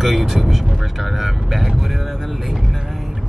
good, YouTube? It's your boy Rich. I'm back with another late night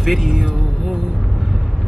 video.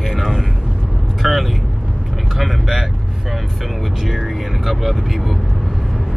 And um, currently, I'm coming back from filming with Jerry and a couple other people.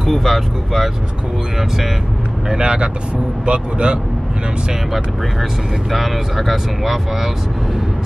Cool vibes, cool vibes. It was cool, you know what I'm saying? Right now, I got the food buckled up. You know what I'm saying? About to bring her some McDonald's. I got some Waffle House,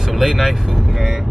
some late night food, man.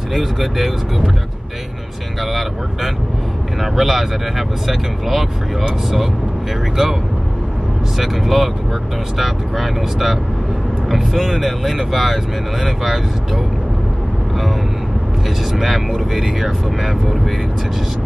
Today was a good day. It was a good productive day. You know what I'm saying? Got a lot of work done. And I realized I didn't have a second vlog for y'all. So here we go. Second vlog. The work don't stop. The grind don't stop. I'm feeling the Atlanta vibes, man. Atlanta vibes is dope. Um, it's just mad motivated here. I feel mad motivated to just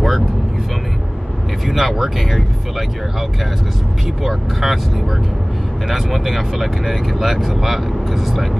work. You feel me? If you're not working here, you feel like you're an outcast because people are constantly working. And that's one thing I feel like Connecticut lacks a lot because it's like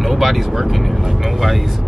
nobody's working there. Like nobody's,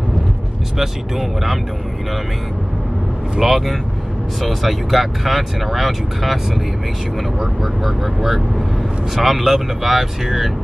especially doing what I'm doing. You know what I mean? Vlogging. So it's like you got content around you constantly. It makes you want to work, work, work, work, work. So I'm loving the vibes here.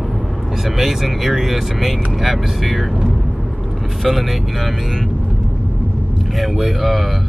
It's amazing area. It's amazing atmosphere. I'm feeling it. You know what I mean? And with uh,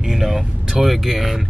you know, Toya getting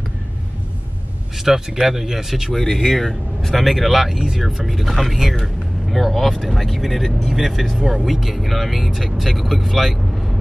stuff together, getting situated here, it's gonna make it a lot easier for me to come here more often. Like even if it, even if it's for a weekend, you know what I mean? Take take a quick flight.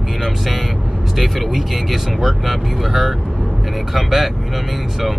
You know what I'm saying? Stay for the weekend, get some work done, be with her, and then come back. You know what I mean? So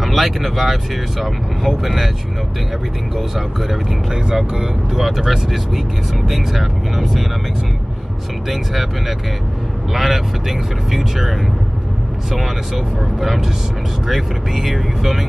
I'm liking the vibes here. So I'm, I'm hoping that you know th everything goes out good, everything plays out good throughout the rest of this week, and some things happen. You know what I'm saying? I make some some things happen that can line up for things for the future and so on and so forth. But I'm just I'm just grateful to be here. You feel me?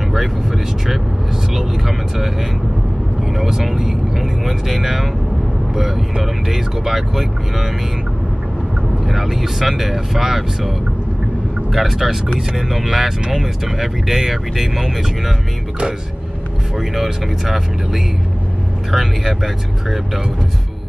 I'm grateful for this trip. It's slowly coming to an end. You know, it's only only Wednesday now, but you know them days go by quick. You know what I mean? And I leave Sunday at five, so gotta start squeezing in them last moments, them everyday, everyday moments. You know what I mean? Because before you know it, it's gonna be time for me to leave. Currently head back to the crib though with this food.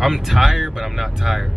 I'm tired, but I'm not tired.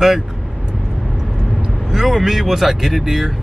Like, you know what me? Once I get it there,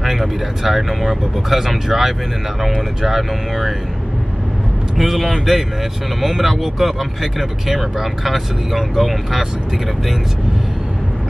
I ain't gonna be that tired no more. But because I'm driving and I don't want to drive no more, and it was a long day, man. So from the moment I woke up, I'm picking up a camera, bro. I'm constantly gonna go. I'm constantly thinking of things.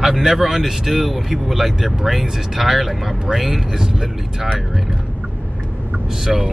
I've never understood when people were like their brains is tired. Like my brain is literally tired right now. So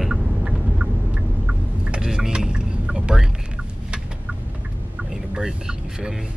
I just need a break. I need a break. You feel me?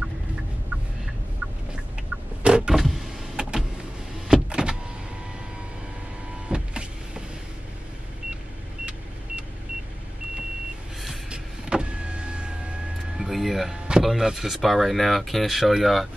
But yeah, pulling up to the spot right now. Can't show y'all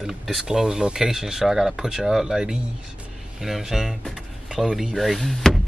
the disclosed location, so I gotta put y'all out like these. You know what I'm saying? Close right here.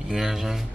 You know what I'm saying?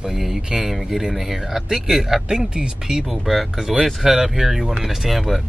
But yeah, you can't even get in here. I think it. I think these people, bro, because the way it's set up here, you won't understand. But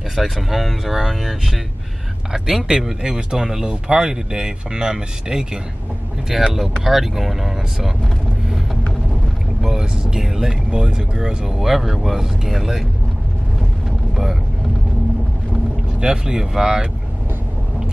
it's like some homes around here and shit. I think they were they was throwing a little party today, if I'm not mistaken. I think they had a little party going on. So boys is getting late. Boys or girls or whoever it was is getting late. But definitely a vibe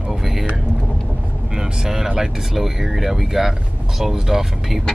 over here. You know what I'm saying? I like this little area that we got closed off from people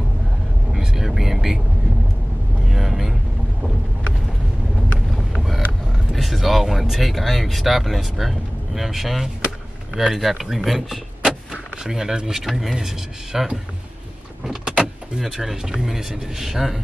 in this Airbnb. You know what I mean? But uh, this is all one take. I ain't stopping this, bro. You know what I'm saying? We already got three minutes. So we gonna do this three minutes into something. We gonna turn this three minutes into something.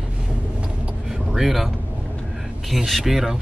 For real though. Can't spit though.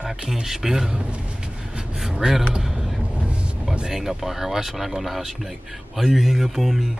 I can't spit though. Real. About to hang up on her. Watch when I go in the house. She be like, why you hang up on me?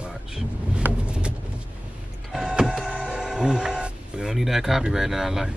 Watch. Ooh, we don't need that copyright in our life.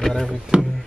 Got everything.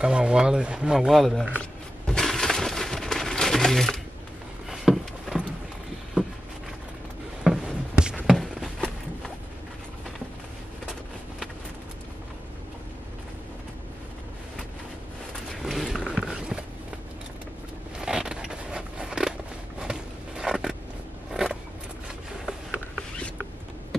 Got my wallet. Where my wallet at?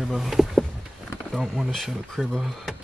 Cribbo. Don't want to show the cribbo.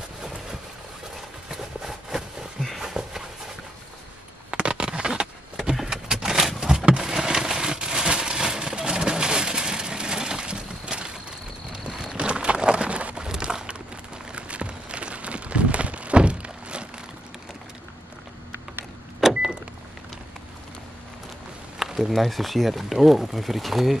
Nice if she had the door open for the kid.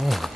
Yeah.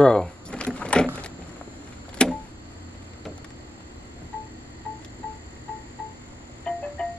Bro.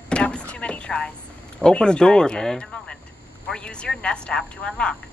That was too many tries. Open Please the door, try again man. In a moment, or use your Nest app to unlock.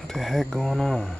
What the heck going on?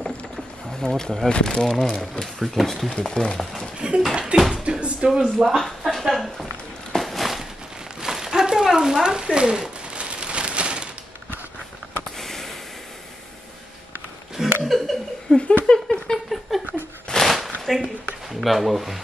I don't know what the heck is going on. It's a freaking stupid thing. This door was locked. I thought I unlocked it. Thank you. You're not welcome.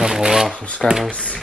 I'm some scholars.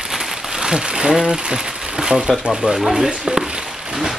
Don't touch my butt, you you.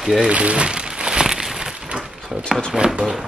gay, dude. So touch my butt.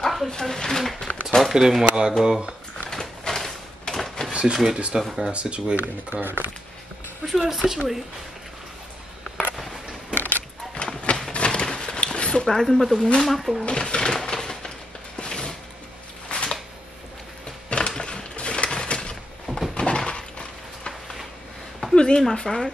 I was trying to Talk to them while I go situate the stuff I gotta situate in the car. What you to situate? So guys, I'm about to warm up my phone. You was eating my fries.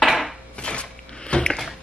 I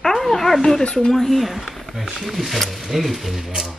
don't know how to do this with one hand. Man, she be saying anything, y'all.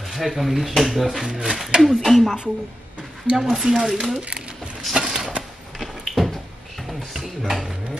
The heck, I'm gonna get your dusty. You was eating my food. Y'all want to see how they look? Can't see nothing, man.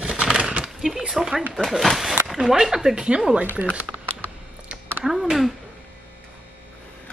You be so hyped up. And why you got the camera like this? I don't wanna.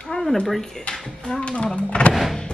I don't wanna break it. I don't know what I'm gonna do. I'm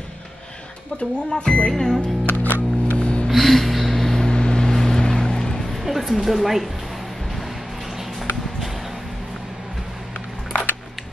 about to warm food right now. Look at some good light.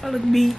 I look beat.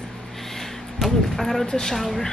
I look out of the shower.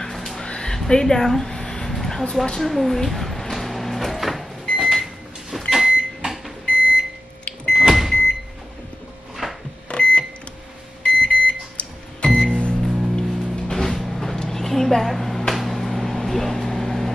Lay down. I was watching a movie. Back.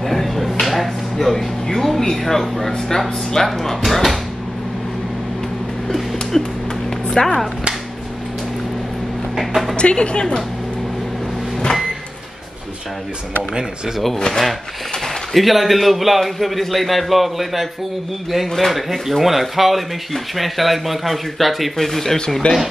That is your last. Yo, you need help, bro. Stop slapping my bro. Stop. Take your camera. Just trying to get some more minutes. It's over with now. If you like the little vlog, you feel me? This late night vlog, late night food, movie, gang, whatever the heck you wanna call it. Make sure you smash that like button, comment, subscribe, to your friends, do this every single day.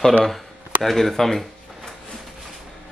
Hold on, gotta get a thumbie.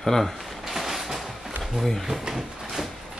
Hold on. Wait.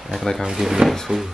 Act like I'm giving you this food.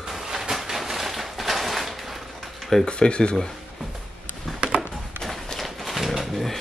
Wait, face this way. This.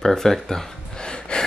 Perfecto.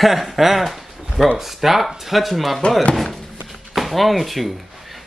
Bro, stop touching my butt. What's wrong with you?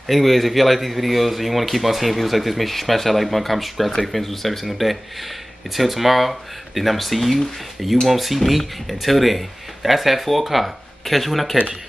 Anyways, if you like these videos and you want to keep on seeing videos like this, make sure you smash that like button, comment, subscribe, take friends with every single day. Until tomorrow, then I'm going to see you and you won't see me until then. That's at 4 o'clock. Catch you when I catch you.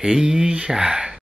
Peace out.